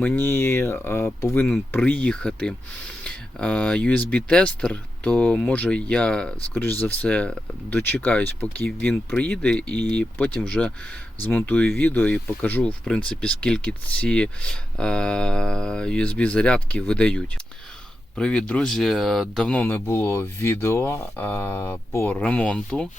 Мені е, повинен приїхати е, USB-тестер, то може я, скоріш за все, дочекаюсь, поки він приїде, і потім вже змонтую відео і покажу, в принципі, скільки ці е, USB-зарядки видають. Привіт, друзі! Давно не було відео е, по ремонту.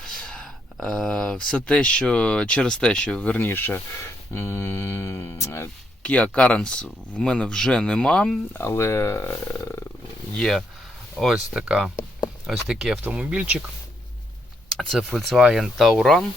Е, Все те, що через те, що верніше. Kia Carens в мене вже нема, але є ось така, ось такий автомобільчик. Це Volkswagen Tauran.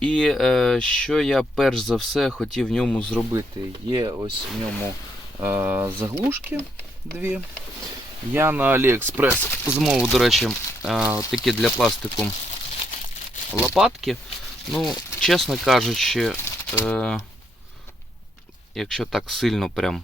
І е, що я перш за все хотів в ньому зробити? Є ось в ньому е, заглушки дві. Я на AliExpress замовив, до речі, е, такі для пластику лопатки. Ну, чесно кажучи, е, якщо так сильно прям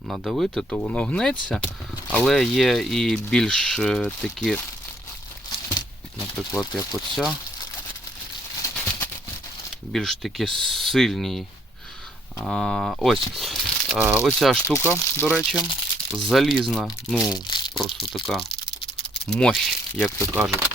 надавити, то воно гнеться, але є і більш е, такі, наприклад, як оця, більш такі сильні. Ось оця штука, до речі, залізна, ну, просто така мощь, як то кажуть.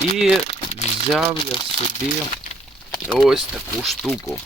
І взяв я собі ось таку штуку.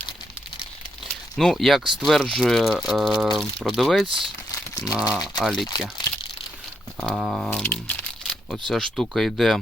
Ну, як стверджує е, продавець на Аліки, е, оця штука йде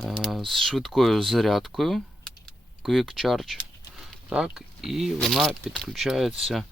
е, з швидкою зарядкою Quick Charge. Так, і вона підключається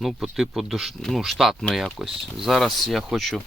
ну, по типу до ну, штатно якось. Зараз я хочу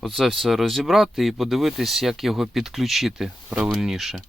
оце все розібрати і подивитись, як його підключити правильніше.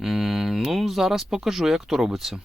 М, Ну, зараз покажу, як то робиться.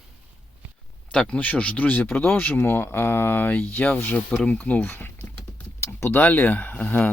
Так, ну що ж, друзі, продовжимо. Я вже перемкнув подалі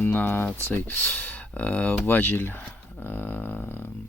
на цей е, важіль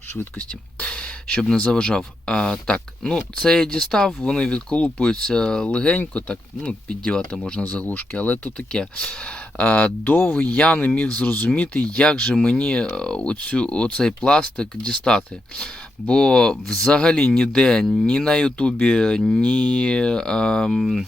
швидкості, щоб не заважав. А, так, ну це я дістав, вони відколупуються легенько, так, ну, піддівати можна заглушки, але то таке. А, довго я не міг зрозуміти, як же мені е, оцю, оцей пластик дістати. Бо взагалі ніде, ні на Ютубі, ні. Ем,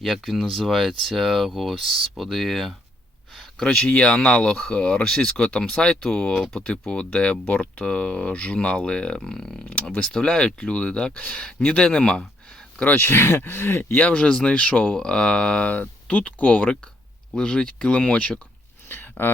як він називається, господи. Коротше, є аналог е, російського там сайту, по типу, де борт е, журнали виставляють люди, так? Ніде нема. Коротше, я вже знайшов. е, Тут коврик лежить, килимочок.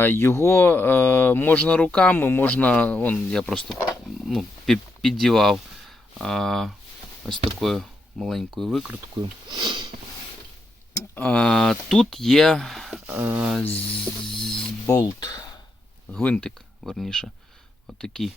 Його можна руками, можна. Вон, я просто ну, піддівав ось такою маленькою викруткою. Тут є болт, гвинтик, верніше. Отакий.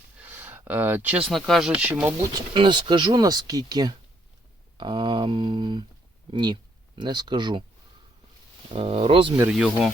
Е, Чесно кажучи, мабуть, не скажу наскільки. Ам, ні, не скажу. Е, Розмір його.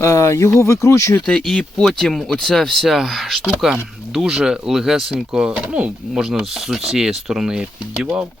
Е, Його викручуєте, і потім оця вся штука дуже легесенько, ну, можна з цієї сторони піддівав.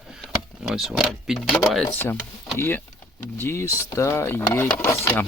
Ось вона піддівається і дістається.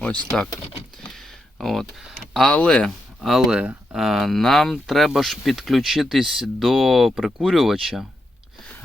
Ось так. От. Але, але е, нам треба ж підключитись до прикурювача.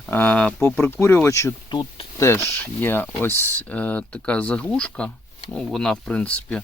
Е, По прикурювачу тут теж є ось е, така заглушка. Ну, вона, в принципі,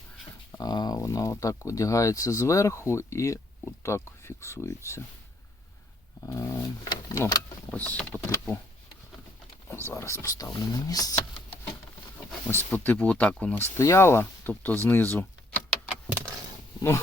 вона отак одягається зверху і отак фіксується. Ну, ось по типу. Зараз поставлю на місце. Ось по типу отак вона стояла, тобто знизу. Ну,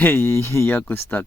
якось так.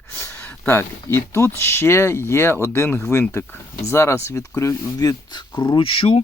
Так, і тут ще є один гвинтик. Зараз відкрю, відкручу,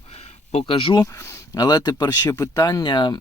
покажу. Але тепер ще питання,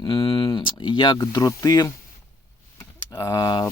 як дроти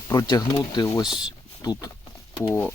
протягнути ось тут по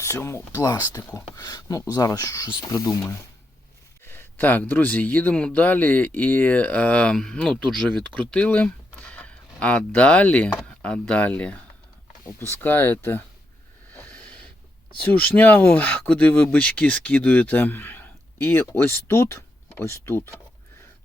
цьому пластику. Ну, зараз щось придумаю. Так, друзі, їдемо далі і е, ну, тут же відкрутили. А далі, а далі опускаєте цю шнягу, куди ви бички скидуєте. І ось тут, ось тут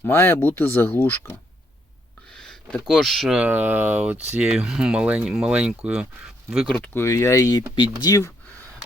має бути заглушка. Також е, цією малень, маленькою викруткою я її піддів,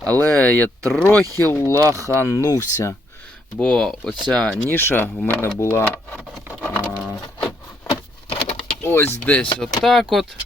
але я трохи лаханувся. Бо оця ніша в мене була а, ось десь отак от.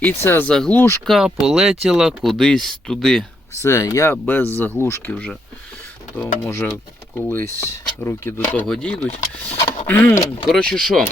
І ця заглушка полетіла кудись туди. Все, я без заглушки вже. То може колись руки до того дійдуть. Коротше що,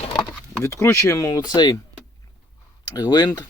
відкручуємо оцей гвинт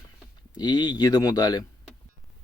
і їдемо далі.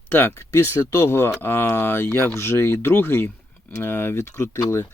Так, після того, а, як вже і другий відкрутили,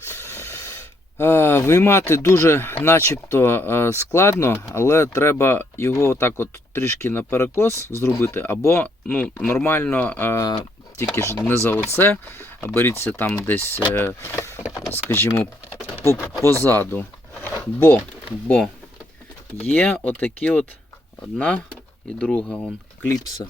е, виймати дуже начебто е, складно, але треба його отак от трішки на перекос зробити, або ну, нормально, е, тільки ж не за оце, а беріться там десь, скажімо, позаду. Бо, бо є отакі от одна і друга вон, кліпса,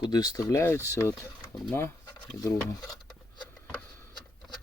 куди вставляються от одна і друга.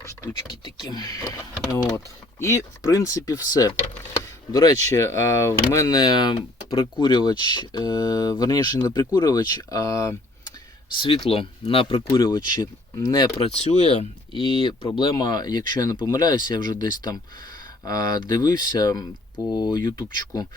Штучки такі. От. І, в принципі, все. До речі, в мене прикурювач, е, верніше не прикурювач, а світло на прикурювачі не працює. І проблема, якщо я не помиляюся, я вже десь там дивився по ютубчику.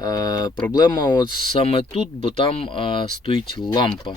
А, проблема от саме тут, бо там а, стоїть лампа.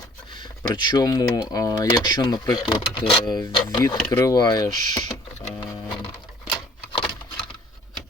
Причому, а, якщо, наприклад, е, відкриваєш,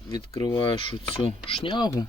відкриваєш цю шнягу,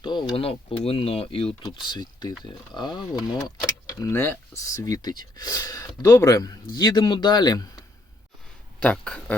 то воно повинно і отут світити, а воно не світить. Добре, їдемо далі. Так, е,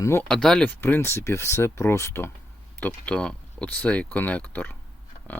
ну а далі, в принципі, все просто. Тобто, оцей конектор е,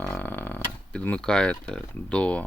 підмикаєте до е,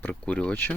прикурювача,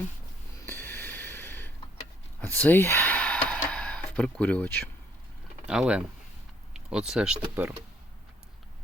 а цей в прикурювач. Але оце ж тепер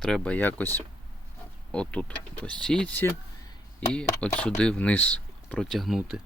треба якось отут по стійці і от сюди вниз протягнути.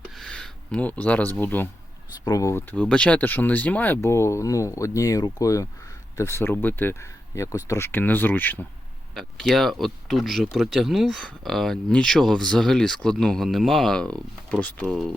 Ну, зараз буду спробувати. Вибачайте, що не знімаю, бо ну, однією рукою те все робити якось трошки незручно. Так, я от тут же протягнув, нічого взагалі складного нема, просто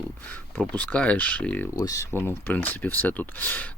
пропускаєш і ось воно, в принципі, все тут.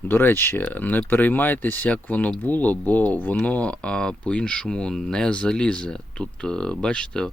До речі, не переймайтесь, як воно було, бо воно по-іншому не залізе. Тут, е, бачите,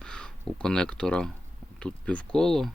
у конектора тут півколо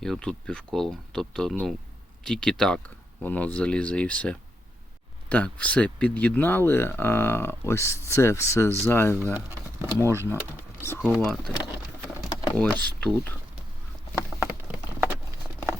і отут півколо. Тобто, ну, тільки так воно залізе і все. Так, все під'єднали. А ось це все зайве можна сховати ось тут.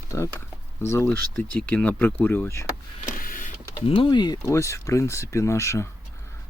Так, залишити тільки на прикурювач. Ну і ось, в принципі, наша,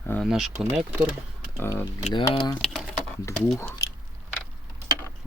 е, наш конектор е, для двох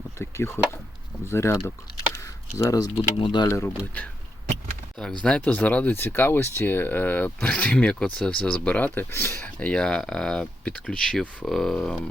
отаких от зарядок. Зараз будемо далі робити. Так, знаєте, заради цікавості, е, перед тим як оце все збирати, я е, підключив, е,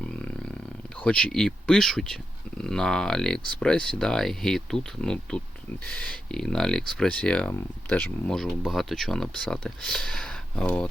хоч і пишуть на Аліекспресі, да, і тут, ну тут і на Аліекспресі я теж можу багато чого написати. От.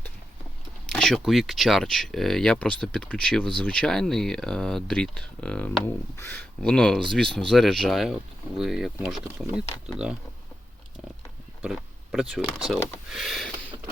Що Quick Charge, е, я просто підключив звичайний дріт. Ну, воно, звісно, заряджає. От ви як можете помітити, да? Працює все ок.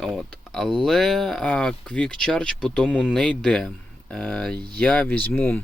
От. Але а, Quick Charge по тому не йде. Е, я візьму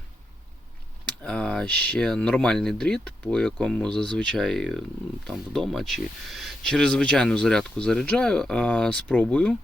а, ще нормальний дріт, по якому зазвичай ну, там вдома чи через звичайну зарядку заряджаю, а, спробую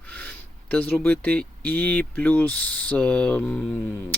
те зробити. І плюс. ем,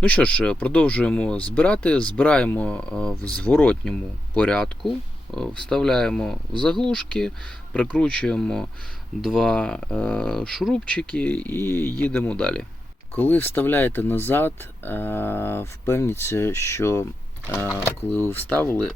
Ну що ж, продовжуємо збирати. Збираємо е, в зворотньому порядку, вставляємо в заглушки, прикручуємо два е, шурупчики і їдемо далі. Коли вставляєте назад, е, впевніться, що е, коли ви вставили, е,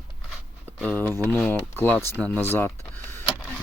воно клацне назад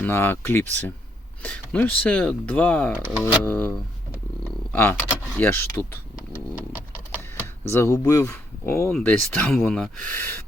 на кліпси. Ну і все, два. Е, а, я ж тут е, загубив. Он десь там вона.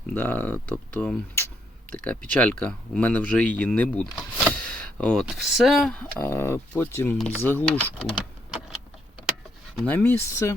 Да, тобто така печалька, в мене вже її не буде. От, Все. А потім заглушку на місце.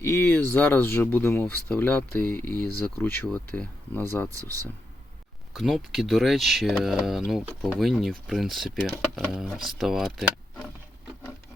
І зараз вже будемо вставляти і закручувати назад це все. Кнопки, до речі, е, ну, повинні в принципі е, ставати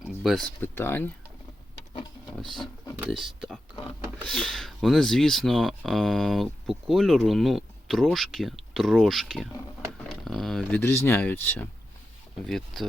без питань. Ось десь так. Вони, звісно, е, по кольору, ну, трошки, трошки е, відрізняються від. е,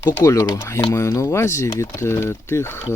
По кольору я маю на увазі від е, тих,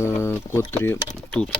котрі тут.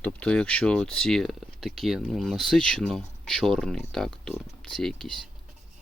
Тобто, якщо ці такі ну, насичено чорні, так, то ці якісь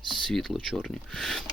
світло чорні.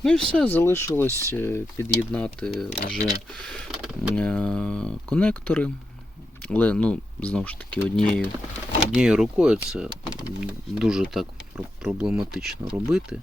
Ну і все, залишилось під'єднати вже конектори. Але, ну, знову ж таки, однією, однією рукою це дуже так проблематично робити.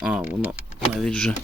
А, воно навіть вже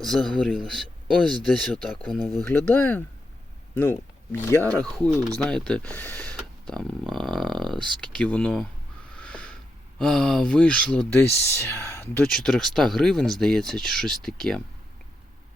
загорілося. Ось десь отак воно виглядає. Ну, я рахую, знаєте, там а, скільки воно а, вийшло десь до 400 гривень, здається, чи щось таке.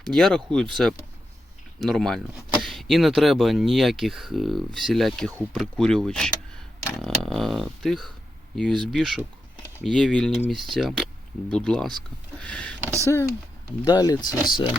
Я рахую це нормально. І не треба ніяких е, всіляких уприкурювач тих USB-шок. Є вільні місця, будь ласка. Це далі це все.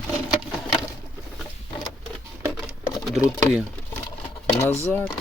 Дроти назад.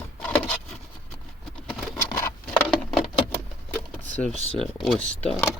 Це все ось так.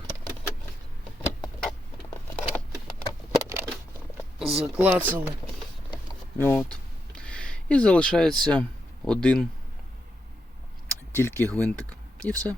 Заклацали. От. І залишається один тільки гвинтик. І все.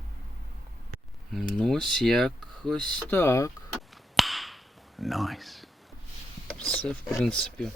Ну, ось якось так. Nice. Все, в принципі,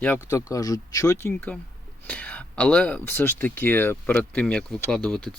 як то кажуть, чотенько. Але все ж таки, перед тим як викладувати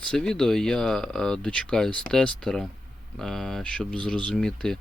це відео, я е, дочекаюсь тестера, е, щоб зрозуміти,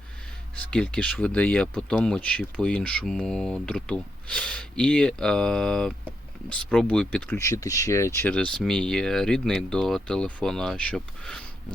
скільки ж видає по тому чи по іншому дроту. І е, спробую підключити ще через мій рідний до телефона, щоб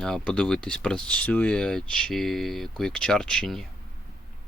е, подивитись, працює чи QuickCharge чи ні.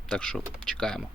Так що чекаємо.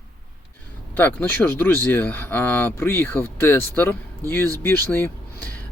Так, ну що ж, друзі, а, приїхав тестер USB-шний.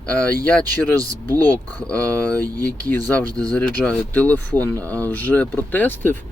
Е, Я через блок, е, який завжди заряджаю телефон, е, вже протестив.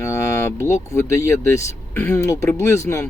Е, Блок видає десь ну, приблизно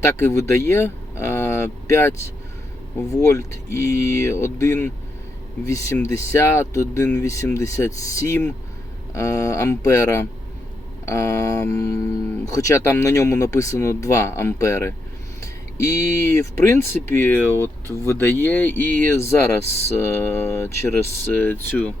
так і видає е, 5 вольт і 1,80, 1,87 е, ампера. Хоча там на ньому написано 2 ампери. І, в принципі, от видає і зараз е, через е, цю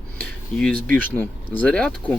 USB-шну зарядку е,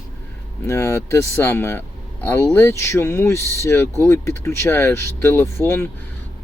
те саме. Але чомусь, е, коли підключаєш телефон,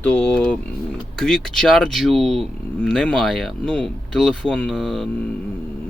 то квік-чарджу немає. Ну, телефон е,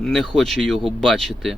не хоче його бачити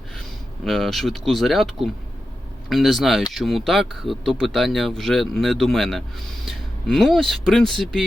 е, швидку зарядку. Не знаю, чому так, то питання вже не до мене. Ну, ось, в принципі,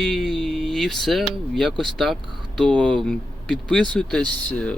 і все. Якось так. То підписуйтесь, е,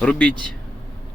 робіть,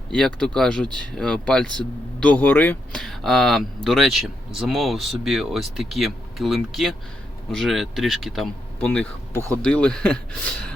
як то кажуть, е, пальці догори. А, до речі, замовив собі ось такі килимки. Вже трішки там по них походили.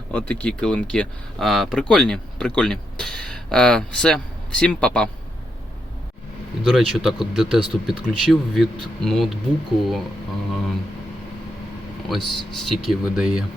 Ось такі килимки. А, прикольні, прикольні. А, все, всім па-па. І, до речі, так от для тесту підключив від ноутбуку. а, Ось стільки видає.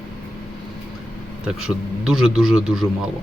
Так що дуже-дуже дуже мало.